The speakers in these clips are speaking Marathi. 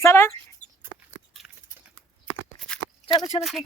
चला चला चला चला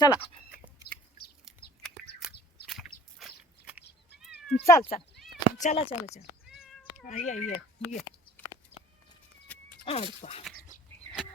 चला चाल चाल चला चला चला ये ये ये अरे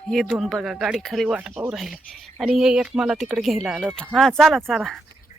हे दोन बघा गाडी खाली वाट पाहू राहिली. आणि हे एक मला तिकडे घ्यायला आलं होतं. हा चला चला.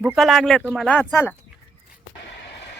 भुका लागल्या तुम्हाला. चला.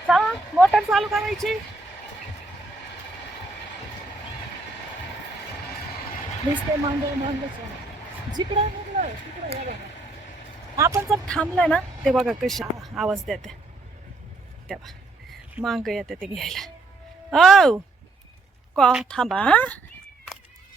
चला मोटर चालू करायची. नुसते मांग मांग जिकडं निघलं तिकडं या बघा आपण जर थांबलं ना ते बघा कशा आवाज देते. तेव्हा मांग येते ते घ्यायला. औ! का थांबा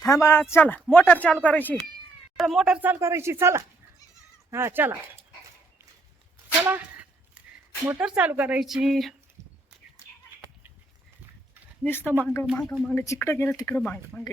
थांबा चला. मोटर चालू करायची. चला, मोटर चालू करायची चला. हा चला. चला. मोटर चालू करायची. नुसतं मांग मांग मांग. जिकडं गेलं तिकडं मांग मांग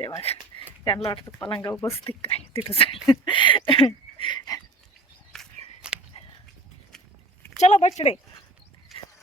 येणार तेव्हा त्यांना वाटतं पलंगावर बसते काय तिथं जायला चला बछडे.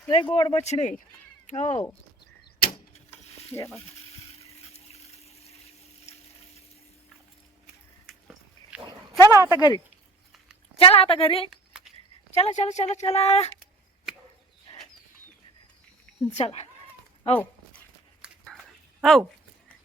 रे गोड बछडे. हो. ये बघा. चला आता घरी. चला आता घरी. चला चला चला चला. चला. हो. हो.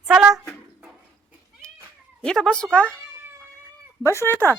चला. इथं बसू का? बसू येतात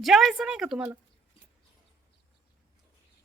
जेवायचं नाही का तुम्हाला?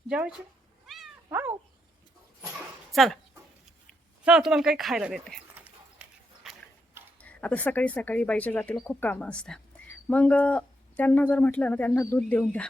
जेवायचं? हो चला. चला तुम्हाला काही खायला देते. आता सकाळी सकाळी बाईच्या जातीला खूप कामं असतात. मग त्यांना जर म्हटलं ना त्यांना दूध देऊन द्या.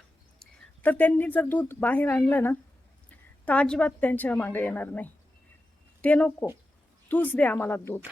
तर त्यांनी जर दूध बाहेर आणलं ना तर अजिबात त्यांच्या मागं येणार नाही. ते नको. तूच दे आम्हाला दूध.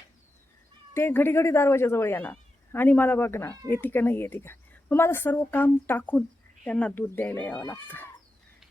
ते घडी घडी दरवाजाजवळ येणार. आणि मला बघ ना येते का नाही येते का? मग माझं सर्व काम टाकून त्यांना दूध द्यायला यावं लागतं.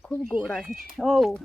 खूप गोड आहे. हो.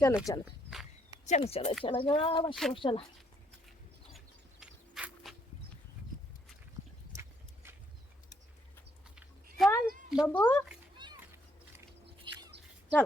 चलो चलो. चलो चलो चलो चला बस चला. चल बाबू. चल.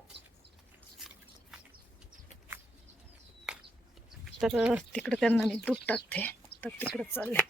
तर तिकडे त्यांना मी दूध टाकते. तर तिकडे चालले.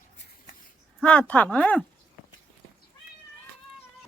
हा थांब हा.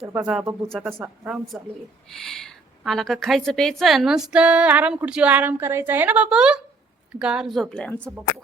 तर बघा बब्बूचा कसा आराम चालू आहे. आला का खायचं प्यायचं? मस्त आराम खुर्चीवर आराम करायचा आहे ना बाबू? गार झोपलाय आमचा बब्बू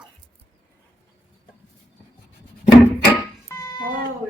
हो.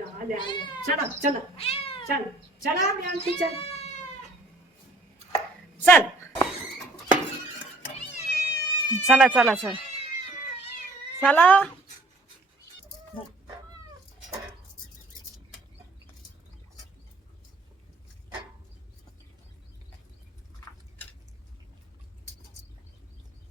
चला चला. चल चला मी आणते चल. चल. चला चला चल. चला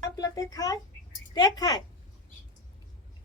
आपलं ते खाय ते खाय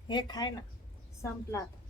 हे खाय ना संपला आता.